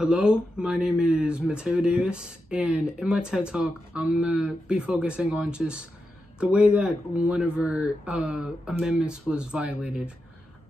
Hello, my name is Mateo Davis, and in my TED Talk, I'm gonna be focusing on just the way that one of our uh, amendments was violated.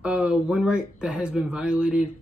Uh, one right that has been violated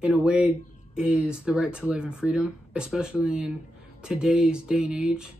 in a way is the right to live in freedom, especially in today's day and age.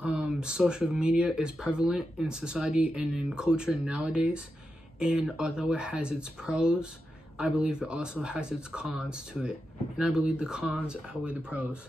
Um, social media is prevalent in society and in culture nowadays, and although it has its pros, I believe it also has its cons to it. And I believe the cons outweigh the pros.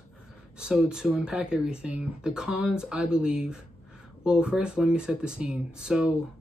So to unpack everything, the cons I believe, well, first let me set the scene. So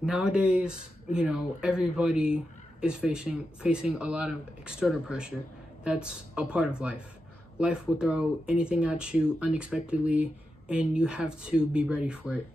nowadays, you know, everybody is facing facing a lot of external pressure. That's a part of life. Life will throw anything at you unexpectedly and you have to be ready for it,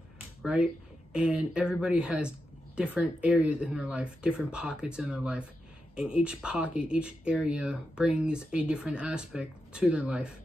right? And everybody has different areas in their life, different pockets in their life and each pocket, each area brings a different aspect to their life.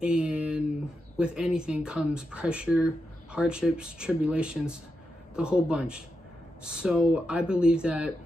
And with anything comes pressure, hardships, tribulations, the whole bunch. So I believe that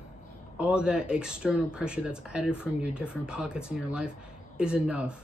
all that external pressure that's added from your different pockets in your life is enough.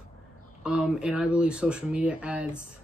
Um, and I believe social media adds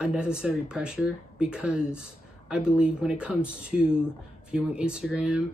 unnecessary pressure because I believe when it comes to viewing Instagram,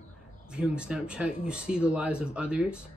viewing Snapchat, you see the lives of others,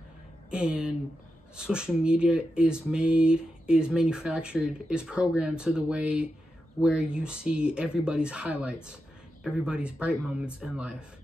and social media is made, is manufactured, is programmed to the way where you see everybody's highlights, everybody's bright moments in life.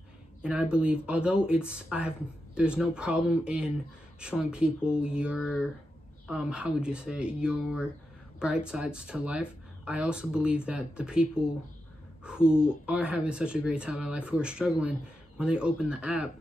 And I believe, although it's, I have, there's no problem in showing people your, um, how would you say, it, your bright sides to life. I also believe that the people who are having such a great time in life, who are struggling, when they open the app,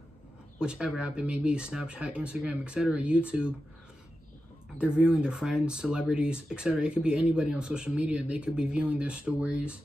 whichever app it may be, Snapchat, Instagram, etc., YouTube, they're viewing their friends, celebrities, etc. It could be anybody on social media. They could be viewing their stories,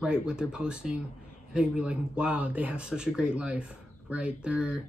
right, what they're posting. They could be like, wow, they have such a great life, right? They're,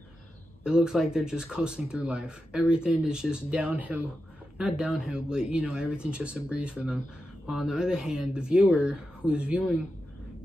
it looks like they're just coasting through life. Everything is just downhill, not downhill, but you know, everything's just a breeze for them. While on the other hand, the viewer who's viewing,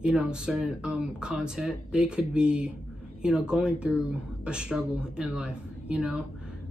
you know, certain um content, they could be you know, going through a struggle in life, you know,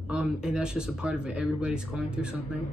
um, and that's just a part of it. Everybody's going through something,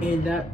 and that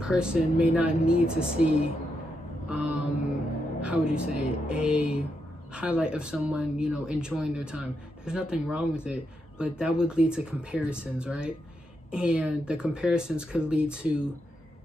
person may not need to see, um, how would you say, a highlight of someone, you know, enjoying their time. There's nothing wrong with it, but that would lead to comparisons, right? And the comparisons could lead to,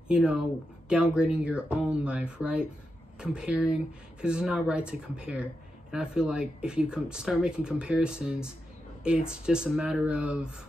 you know, downgrading your own life, right? Comparing, because it's not right to compare and I feel like if you com- start making comparisons, it's just a matter of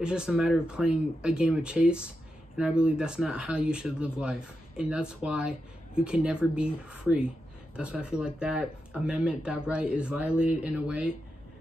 it's just a matter of playing a game of chase. And I believe that's not how you should live life. And that's why you can never be free. That's why I feel like that amendment, that right is violated in a way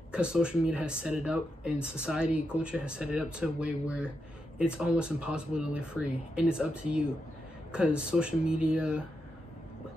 because social media has set it up and society, culture has set it up to a way where it's almost impossible to live free. And it's up to you because social media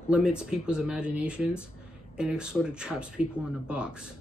limits people's imaginations and it sort of traps people in a box.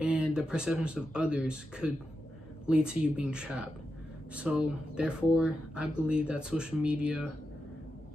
And the perceptions of others could lead to you being trapped. So, therefore, I believe that social media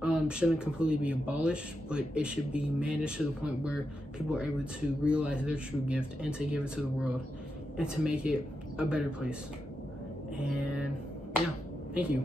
um, shouldn't completely be abolished, but it should be managed to the point where people are able to realize their true gift and to give it to the world and to make it a better place. And yeah, thank you.